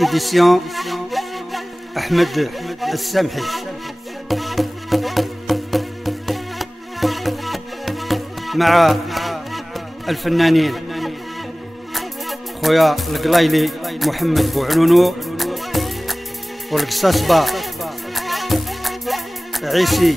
إديسيون أحمد السمحي مع الفنانين خويا القلايلي محمد بوعنونو والقصاصبة عيسي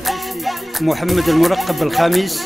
محمد المرقب الخامس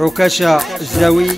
وعكاشة الزاوي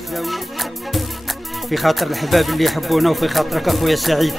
في خاطر الحباب اللي يحبونا وفي خاطرك أخويا سعيد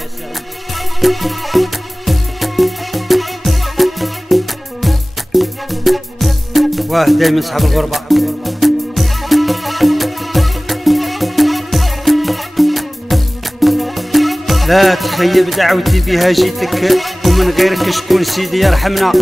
واه دايما صحاب الغربة. لا تخيب دعوتي بها جيتك ومن غيرك شكون سيدي يرحمنا.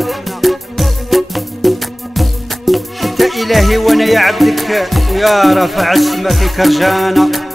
انت إلهي وأنا يا عبدك ويا رافع السما في كرجانا.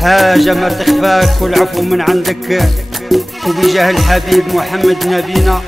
حاجة ما تخفاك والعفو من عندك. وبجاه الحبيب محمد نبينا.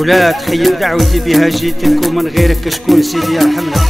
ولا تخيب دعوتي بها جيتك ومن غيرك شكون سيدي يرحمنا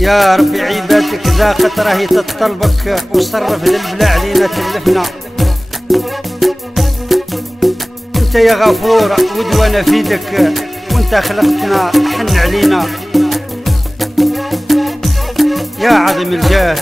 يا ربي عبادك ذاقت راهي تطلبك وصرف ذا علينا تلفنا. أنت يا غفور ودوانا فيدك وانت خلقتنا حن علينا. يا عظيم الجاه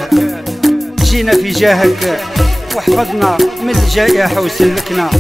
جينا في جاهك واحفظنا من الجائحة وسلكنا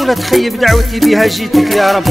ولا تخيب دعوتي بها جيتك يا رب.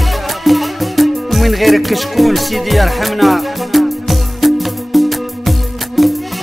ومن غيرك شكون سيدي يرحمنا؟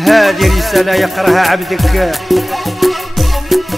هذه رسالة يقرأها عبدك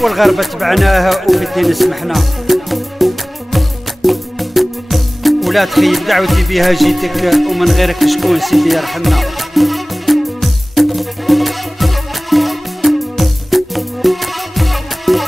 والغربة تبعناها الدين سمحنا. ولا تخيب دعوتي بها جيتك. ومن غيرك شكون سيدي يرحمنا؟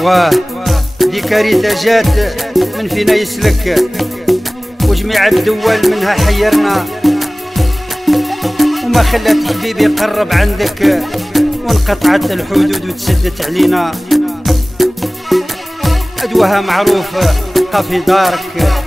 واه دي كارثة جات من فينا يسلك. وجميع الدول منها حيرنا. وما خلات حبيبي يقرب عندك. وانقطعت الحدود وتسدت علينا. أدوها معروف بقى في دارك.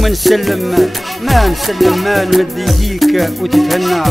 وما نسلم ما نسلم ما نمد يديك وتتهنى.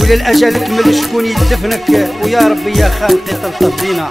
ولا الأجل كمل شكون يدفنك ويا ربي يا خالقي تلطف بينا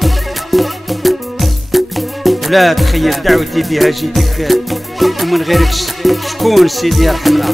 ولا تخيب دعوتي بها جيتك ومن غيرك شكون سيدي يرحمنا.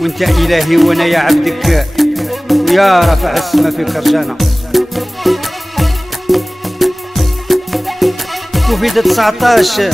وانت إلهي وأنا يا عبدك ويا رفع السما في كرجانا. كوفيد 19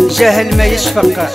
جاهل ما يشفق.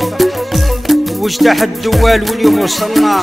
واجتاح الدوال واليوم وصلنا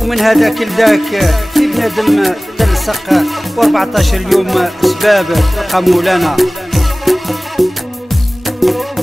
ومن هذاك لذاك في بنادم تلصق. و14 يوم أسباب قاموا لنا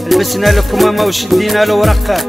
لبسنا الكمامة وشدينا الورق.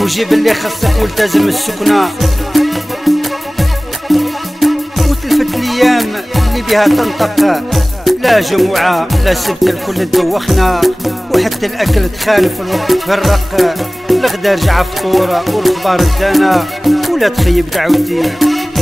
وجيب اللي خصك والتزم السكنة. وتلفت الأيام اللي بها تنطق. لا جمعة لا سبت الكل تدوخنا وحتى الأكل تخالف الوقت تفرق. الغدا رجع فطورة والخبار الدانا ولا تخيب دعوتي.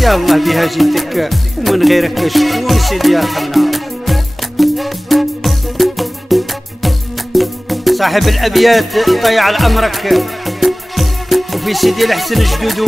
يا الله بها جيتك ومن غيرك شكون سيدي يرحمنا صاحب الأبيات ضيع الأمرك. وفي سيدي الحسن جدود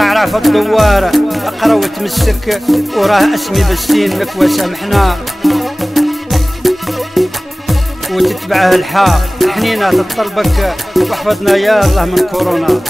عرف الدوار اقرا وتمسك وراه أسمي بسين لك وسامحنا. وتتبعه الحا حنينة تطلبك واحفظنا يا الله من كورونا.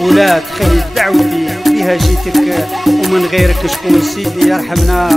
ولا تخلي دعوتي فيها جيتك ومن غيرك شكون سيدي يرحمنا.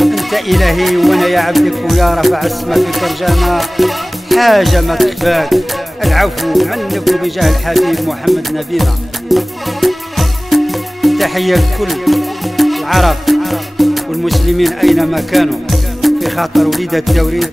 أنت إلهي وأنا يا عبدك ويا رفع في كرجانا. حاجة ما تخفاك. العفو عنك وبجاه الحبيب محمد نبينا. تحية لكل العرب والمسلمين أينما كانوا في خاطر وليدة التوريد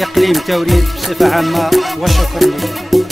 إقليم توريد بصفة عامة وشكرا لكم